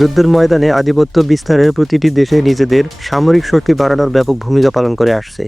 যুদ্ধের ময়দানে আধিপত্য বিস্তারের প্রতিটি দেশে নিজেদের সামরিক শক্তি বাড়ানোর ব্যাপক ভূমিকা পালন করে আসছে।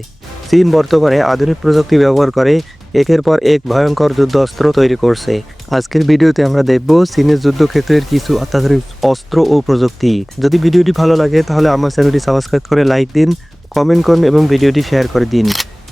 চীন বর্তমানে আধুনিক প্রযুক্তি ব্যবহার করে একের পর এক ভয়ঙ্কর যুদ্ধ অস্ত্র তৈরি করছে। আজকের ভিডিওতে আমরা দেখব চীনের যুদ্ধক্ষেত্রের কিছু অত্যাধুনিক অস্ত্র ও প্রযুক্তি। যদি ভিডিওটি ভালো লাগে, তাহলে আমার চ্যানেলটি সাবস্ক্রাইব করে লাইক দিন, কমেন্ট করুন এবং ভিডিওটি শেয়ার করে দিন।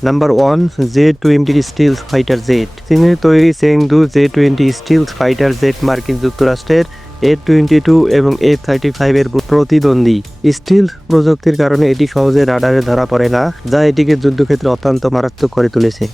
Number one, J twenty stealth fighter jet. চীনের তৈরি Chengdu J twenty stealth fighter jet মার্কিন যুক্তরাষ্ট্রের এ টোয়েন্টি টু এবং এ থার্টি ফাইভের প্রতিদ্বন্দ্বী। স্টিল প্রযুক্তির কারণে এটি সহজে রাডারে ধরা পড়ে না, যা এটিকে যুদ্ধক্ষেত্রে অত্যন্ত মারাত্মক করে তুলেছে।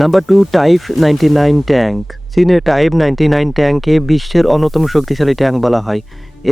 Number two type ninety nine tank চীনের টাইপ নাইনটি নাইন ট্যাঙ্কে বিশ্বের অন্যতম শক্তিশালী ট্যাঙ্ক বলা হয়।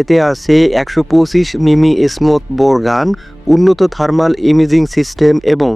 এতে আছে একশো পঁচিশ মিমি স্মোথ বোর গান উন্নত থার্মাল ইমেজিং সিস্টেম এবং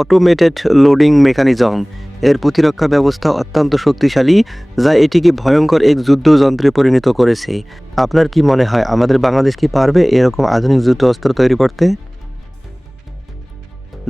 অটোমেটেড লোডিং মেকানিজম এর প্রতিরক্ষা ব্যবস্থা অত্যন্ত শক্তিশালী, যা এটিকে ভয়ঙ্কর এক যুদ্ধযন্ত্রে পরিণত করেছে। আপনার কি মনে হয়, আমাদের বাংলাদেশ কি পারবে এরকম আধুনিক যুদ্ধ অস্ত্র তৈরি করতে?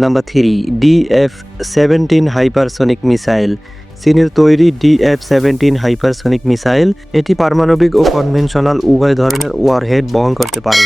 Number three, DF seventeen hypersonic missile. চীনের তৈরি ডিএফ সেভেন্টিন হাইপারসনিক মিসাইল, এটি পারমাণবিক ও কনভেনশনাল উভয় ধরনের ওয়ারহেড বহন করতে পারে।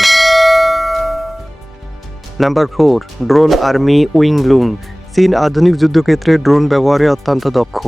Number four, drone army Wing Loong চীন আধুনিক যুদ্ধক্ষেত্রে ড্রোন ব্যবহারে অত্যন্ত দক্ষ।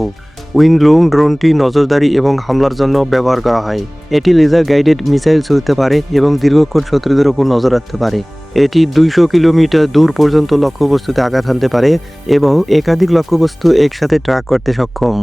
উইংলুং ড্রোনটি নজরদারি এবং হামলার জন্য ব্যবহার করা হয়। এটি লেজার গাইডেড মিসাইল চলতে পারে এবং দীর্ঘক্ষণ শত্রুদের উপর নজর রাখতে পারে। এটি দুইশো কিলোমিটার দূর পর্যন্ত লক্ষ্যবস্তুতে আঘাত হানতে পারে এবং একাধিক লক্ষ্যবস্তু একসাথে ট্র্যাক করতে সক্ষম।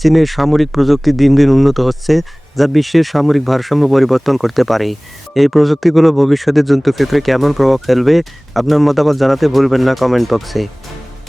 চীনের সামরিক প্রযুক্তি দিন দিন উন্নত হচ্ছে, যা বিশ্বের সামরিক ভারসাম্য পরিবর্তন করতে পারে। এই প্রযুক্তিগুলো ভবিষ্যতে যুদ্ধক্ষেত্রে কেমন প্রভাব ফেলবে, আপনার মতামত জানাতে ভুলবেন না কমেন্ট বক্সে।